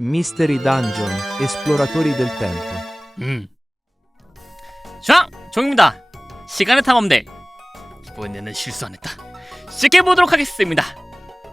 Mystery Dungeon, esploratori del tempo. 음. 자, 종입니다. 시간의 탐험대. 이번에는 실수 안 했다. 시작해 보도록 하겠습니다.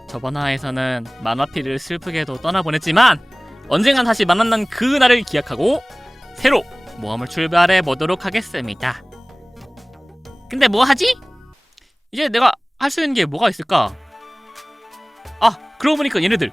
저번 화에서는 만화피를 슬프게도 떠나보냈지만 언젠간 다시 만난다는 그 날을 기약하고 새로 모험을 출발해 보도록 하겠습니다. 근데 뭐 하지? 이제 내가 할 수 있는 게 뭐가 있을까? 아, 그러고 보니까 얘네들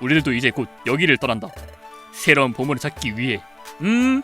우리들도 이제 곧 여기를 떠난다. 새로운 보물을 찾기 위해. 음?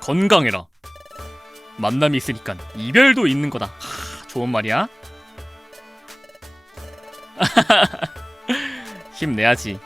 건강해라. 만남이 있으니까 이별도 있는 거다. 하, 좋은 말이야. 힘내야지.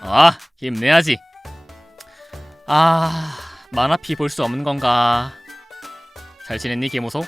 아 힘내야지. 아 만화피 볼 수 없는 건가? 잘 지냈니 개모소?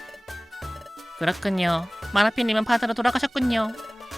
그렇군요. 만화피님은 바다로 돌아가셨군요.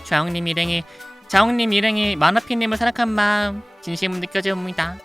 좌웅님 일행이 자웅님 일행이 만화피님을 생각한 마음 진심은 느껴집니다.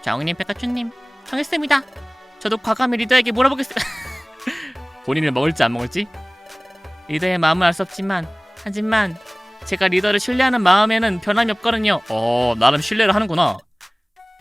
자웅님, 백가춘님 정했습니다. 저도 과감히 리더에게 물어보겠습니다. 본인을 먹을지 안 먹을지? 리더의 마음은 알수 없지만 하지만 제가 리더를 신뢰하는 마음에는 변함이 없거든요. 어, 나름 신뢰를 하는구나.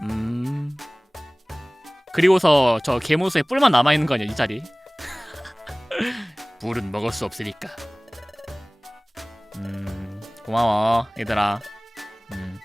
음. 그리고서 저 개모수에 뿔만 남아 있는 거 아니야 이 자리? 뿔은 먹을 수 없으니까. 음, 고마워 얘들아. 음.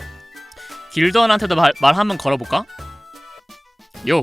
길드원한테도 말, 말 한번 걸어볼까? 요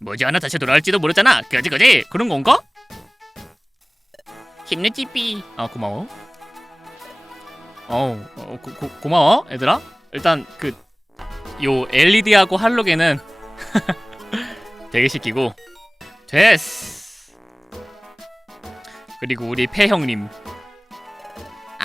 뭐지 하나 다시 돌아올지도 모르잖아 그지 그지 그런 건가? 힘내지 삐. 아 고마워. 어, 어 고, 고, 고마워 얘들아. 일단 그 요 LED하고 할로겐은 대기시키고 됐어. 그리고 우리 폐 형님.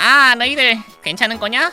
아 너희들 괜찮은 거냐?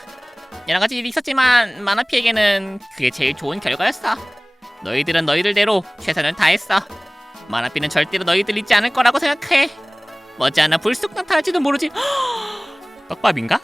여러 가지 일이 있었지만 마나피에게는 그게 제일 좋은 결과였어. 너희들은 너희들대로 최선을 다했어. 마나피는 절대로 너희들 잊지 않을 거라고 생각해. 머지않아 불쑥 나타날지도 모르지. 떡밥인가?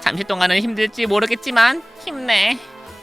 잠시 동안은 힘들지 모르겠지만 힘내.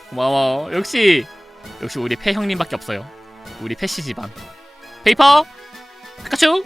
고마워. 역시 역시 우리 패 형님밖에 없어요. 우리 패시 집안. 페이퍼, 피카츄.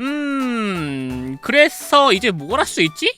음, 그래서 이제 뭘 할 수 있지?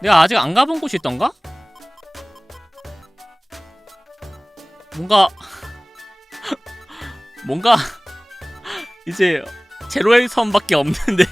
내가 아직 안 가본 곳이 있던가? 뭔가 뭔가 이제 제로의 섬밖에 없는데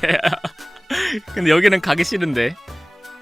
근데 여기는 가기 싫은데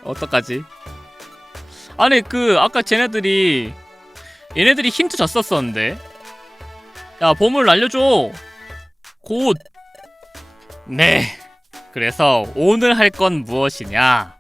어떡하지? 아니 그 아까 쟤네들이 얘네들이 힌트 줬었었는데 야 보물 알려줘 곧 네 그래서 오늘 할 건 무엇이냐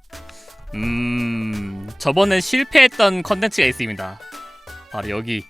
음, 저번에 실패했던 컨텐츠가 있습니다. 바로 여기.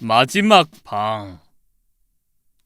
마지막 방.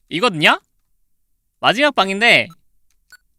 이거든요? 마지막 방인데,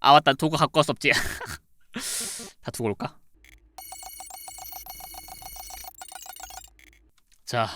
아, 맞다. 도구 갖고 올 수 없지. 다 두고 올까? 자,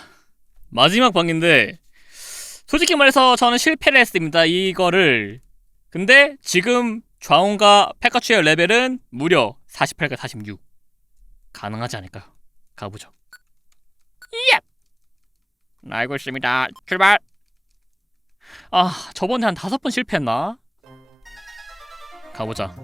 마지막 방인데, 솔직히 말해서 저는 실패를 했습니다. 이거를. 근데 지금 좌웅과 페카츄의 레벨은 무려 48과 46 가능하지 않을까요? 가보죠 예! 알고 있습니다 출발 아 저번에 한 다섯 번 실패했나? 가보자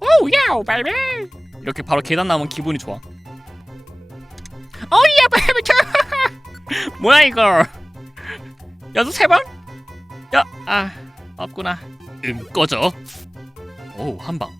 오우 야우 베이비 이렇게 바로 계단 나오면 기분이 좋아 오야 베이비 뭐야 이거 야너 세 번? 야 아 없구나. 음 꺼져. 오 한 방.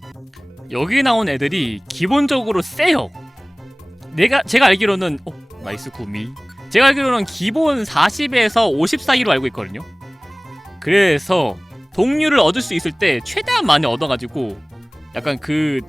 여기 나온 애들이 기본적으로 세요. 내가 제가 알기로는 어 나이스 구미. 제가 알기로는 기본 40에서 50 사이로 알고 있거든요. 그래서 동료를 얻을 수 있을 때 최대한 많이 얻어가지고 약간 그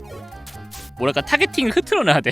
뭐랄까 타겟팅을 흐트러내야 돼.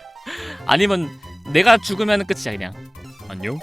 아니면 내가 죽으면 끝이야 그냥. 안녕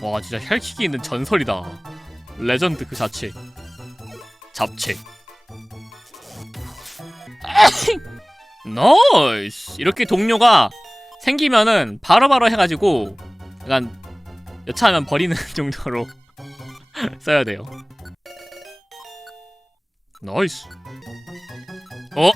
와 진짜 혈킥이 있는 전설이다. 레전드 그 자체. 잡채. 나이스! 이렇게 동료가 생기면은 바로 바로 해가지고 약간 여차하면 버리는 정도로 써야 돼요. 나이스! 어?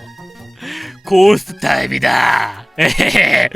고스트 타입이다! 섀도우크라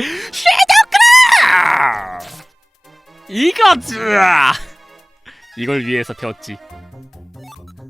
이거지 이걸 위해서 배웠지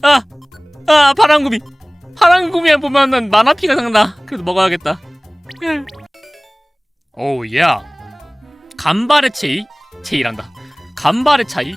아, 아 파랑구미. 파랑구미에 보면은 만화피가 생각나. 그래도 먹어야겠다. 오우 야. 간발의 체이 체이란다. 간발의 차이.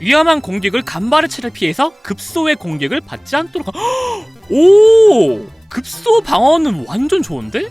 위험한 공격을 간발의 차를 피해서 급소의 공격을 받지 않도록. 하... 오 급소 방어는 완전 좋은데?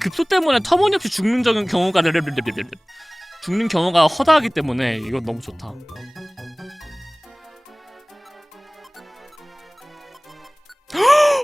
급소 때문에 터무니없이 죽는 적- 경우가 죽는 경우가 허다하기 때문에 이건 너무 좋다.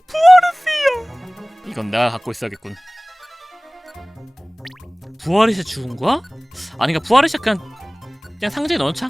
부활했어요. 이건 내가 갖고 있어야겠군. 부활이샤 죽은 거야? 아니 그러니까 부활이샤 그냥 그냥 상자에 넣어놓자.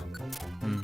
음.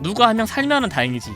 누가 한 명 살면은 다행이지.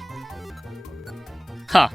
하.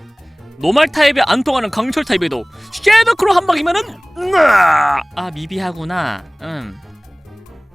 노말 타입에 안 통하는 강철 타입에도 쉐더크로 한 방이면은 으아! 아 미비하구나. 음.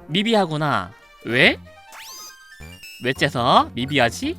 미비하구나. 왜? 왜 째서 미비하지?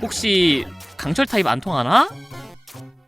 혹시 강철 타입 안 통하나?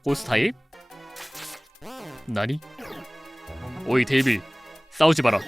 고스 타입? 나니? 오이 데이빌 싸우지 마라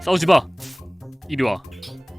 싸우지 마 이리 와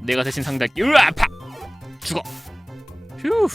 내가 대신 상대할게 으아 파 죽어 휴휴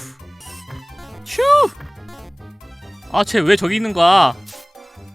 아 쟤 왜 저기 있는 거야?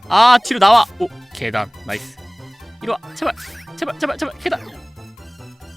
아 뒤로 나와. 오 계단. 나이스. 이리 와. 제발. 제발 제발 제발. 계단.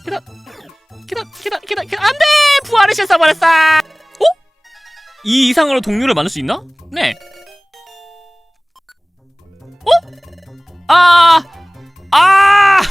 계단. 계단 계단 계단 계단. 안 돼! 부활을 실수버렸어! 어? 이 이상으로 동료를 만들 수 있나? 네. 아! 아!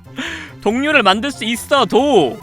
동료를 만들 수 있어도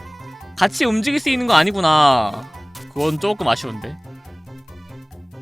같이 움직일 수 있는 거 아니구나. 그건 조금 아쉬운데.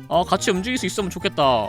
아, 같이 움직일 수 있으면 좋겠다.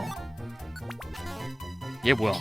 얘 뭐야?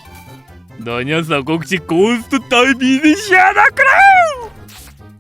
너 녀석 혹시 고스트 타입이니 샤나크라!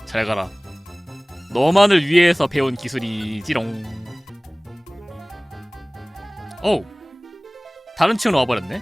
잘 가라. 너만을 위해서 배운 기술이지롱. 오, 다른 층으로 와버렸네.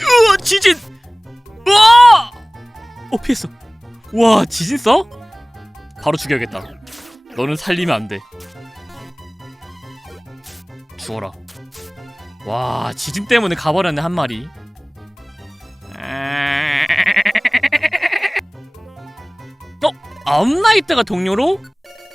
우와 지진 와! 어 피했어 와 지진 써? 바로 죽여야겠다 너는 살리면 안돼 죽어라 와 지진 때문에 가버렸네 한 마리 어? 아웃나이트가 동료로?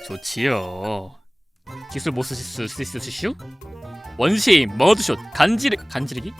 좋지요 기술 못 쓰실 수 있으시슈? 원시임, 머드숏, 간지르, 간지르기?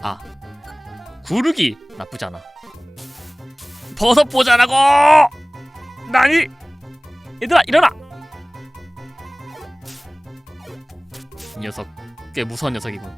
아 구르기 나쁘지 않아 버섯 보자라고 나니 얘들아 일어나 이 녀석. 꽤 무서운 녀석이군.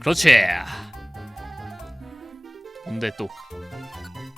그렇지. 뭔데 또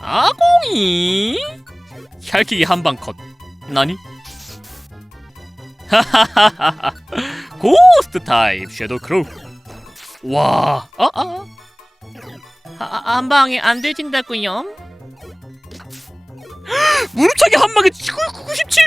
아공이? 혈기기 한방 컷. 나니? 하하하하 고스트 타입 섀도우 크로우. 와, 어, 어, 아, 한 방에 안 되진다고요? 무릎차기 한 방에 97?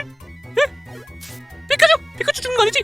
예? 피카츄, 피카츄 죽는 거 아니지?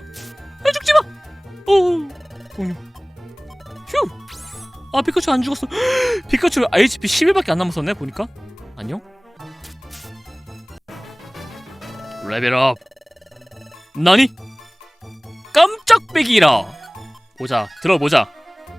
아, 죽지 마. 오, 공룡. 휴. 아, 피카츄 안 죽었어. 피카츄 HP 11밖에 안 남았었네 보니까. 안녕. 레벨업. 나니? 깜짝 빼기라. 보자, 들어보자.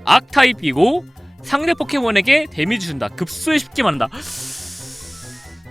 악 타입이고 상대 포켓몬에게 데미지 준다. 급소에 쉽게 만한다.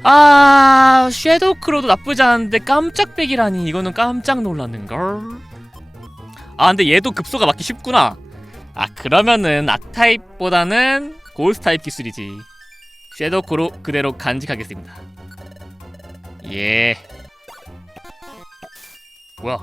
아, 섀도우 크로도 나쁘지 않은데 깜짝 빼기라니 이거는 깜짝 놀라는 걸. 아, 근데 얘도 급소가 맞기 쉽구나. 아, 그러면은 악 타입보다는 고스트 타입 기술이지. 섀도우 크로 그대로 간직하겠습니다. 예. 뭐야?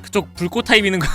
그쪽 불꽃 타입 있는 거.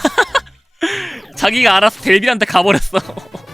자기가 알아서 델빌한테 가버렸어.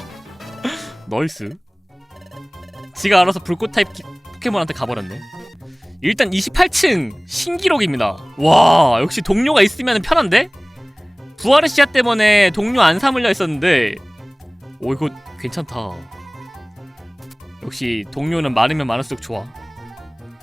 나이스. 지가 알아서 불꽃 타입 기- 포켓몬한테 가버렸네. 일단 28층 신기록입니다. 와 역시 동료가 있으면 편한데? 씨앗 때문에 동료 안 삼으려 했었는데 오 이거 괜찮다. 역시 동료는 많으면 많을수록 좋아.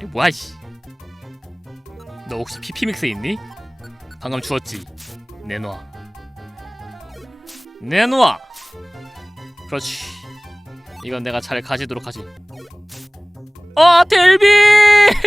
이거 뭐야 씨. 너 혹시 피피믹스 있니? 방금 주웠지. 내놔. 내놓아. 그렇지. 이건 내가 잘 가지도록 하지. 어, 델빌!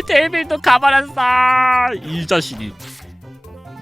델빌도 가발았어. 이 자식이.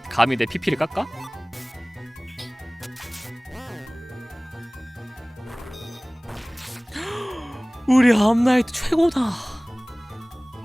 감히 내 피피를 깎아? 우리 암나이트 최고다.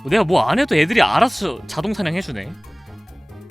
내가 뭐 안 해도 애들이 알아서 자동 사냥해주네.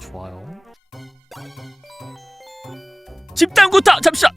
좋아요. 집단 구타 잠시만.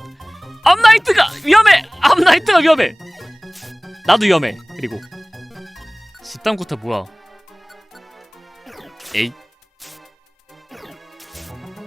암나이트가 위험해. 암나이트가 위험해. 나도 위험해. 그리고 집단구타 뭐야? 에이.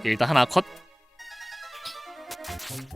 일단 하나 컷.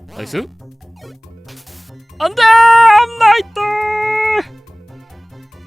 나이스. 안돼 암나이트.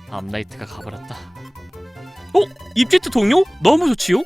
암나이트가 가버렸다. 어? 입지트 동료? 너무 좋지요?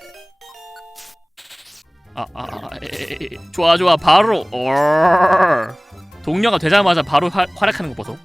아, 아, 아, 에, 에, 에, 좋아, 좋아, 바로. 어. 동료가 되자마자 바로 활, 활약하는 거 보소.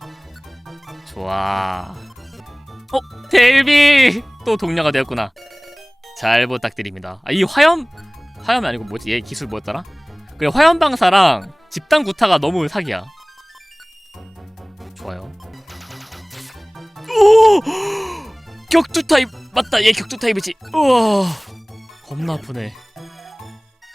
좋아. 어, 델비 또 동료가 되었구나. 잘 부탁드립니다. 아, 이 화염 화염이 아니고 뭐지? 얘 기술 뭐였더라? 그래 화염 방사랑 집단 구타가 너무 사기야. 좋아요. 오! 격투 타입 맞다. 얘 격투 타입이지. 우와. 겁나 아프네.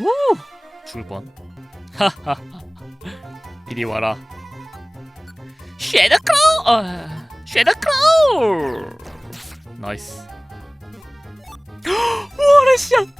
오! 죽을 뻔. 하하하. 이리 와라. 쉐더크로우. 아, 쉐더크로우. 나이스. 오레시안.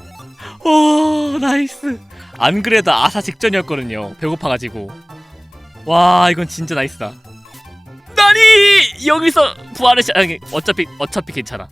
오 나이스. 안 그래도 아사 직전이었거든요. 배고파가지고. 와 이건 진짜 나이스다. 나니 여기서 부활을 시 아니 어차피 어차피 괜찮아.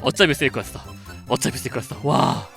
어차피 쓸 거였어. 어차피 쓸 거였어. 와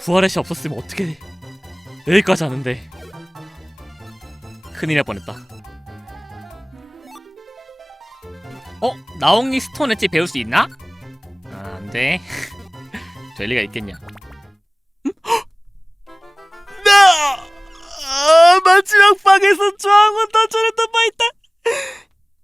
부활의 시 없었으면 어떻게 돼? 여기까지 하는데 큰일 날 뻔했다. 어 나옹니 스톤 엣지 배울 수 있나? 아, 안 돼. 될 리가 있겠냐? 나 아, 마지막 방에서 저항은 던져냈던 바 있다.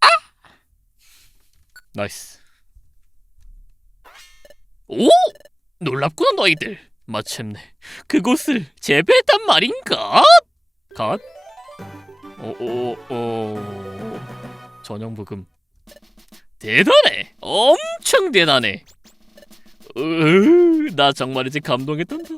아! 나이스. 오 놀랍구나 너희들. 마침내 그곳을 재배했단 말인가? 갓? 오오오 오, 전용 부금. 대단해. 엄청 대단해. 으, 나 정말이지 감동했단다.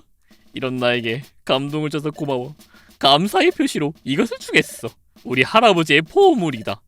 이런 나에게 감동을 줘서 고마워. 감사의 표시로 이것을 주겠어. 우리 할아버지의 포물이다.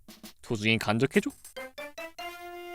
도중에 간적해줘.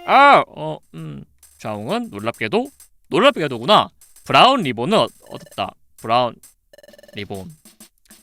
아, 어, 음, 좌웅은 놀랍게도 놀랍게도구나. 브라운 리본은 얻- 얻었다. 브라운 리본.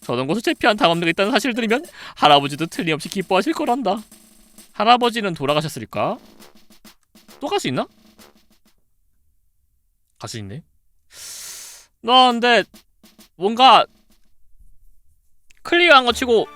저런 곳을 제피한 다감내가 있다는 사실을 들으면 할아버지도 틀림없이 기뻐하실 거란다. 할아버지는 돌아가셨을까? 또 갈 수 있나? 갈 수 있네. 나 근데 뭔가 클리어한 거 치고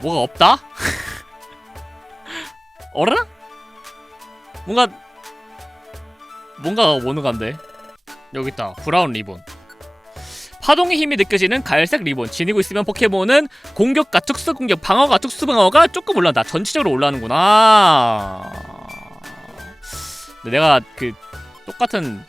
뭐가 없다? 어라? 뭔가 뭔가가 오는 건데 여기 있다 브라운 리본 파동의 힘이 느껴지는 갈색 리본 지니고 있으면 포켓몬은 공격과 특수 공격 방어가 특수 방어가 조금 올라간다 전체적으로 올라가는구나 근데 내가 그 똑같은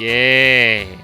예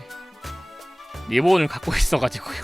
리본을 갖고 있어가지고요.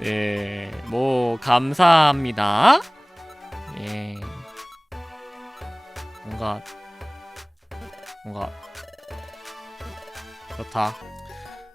네, 뭐 감사합니다. 예, 뭔가 뭔가 그렇다.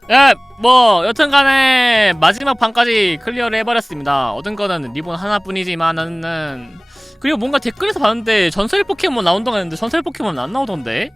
예, 뭐 여튼간에 마지막 판까지 클리어를 해버렸습니다. 얻은 거는 리본 하나뿐이지만은 그리고 뭔가 댓글에서 봤는데 전설 포켓몬 나온다고 했는데 전설 포켓몬 안 나오던데.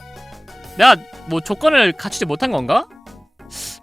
내가 뭐 조건을 갖추지 못한 건가?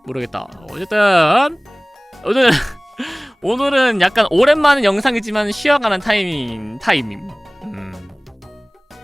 모르겠다. 어쨌든 오늘 오늘은 약간 오랜만의 영상이지만 쉬어가는 타이밍 타이밍 음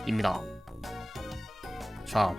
입니다. 자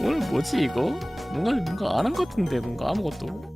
오늘 뭐지 이거? 뭔가 뭔가 안 한 것 같은데 뭔가 아무것도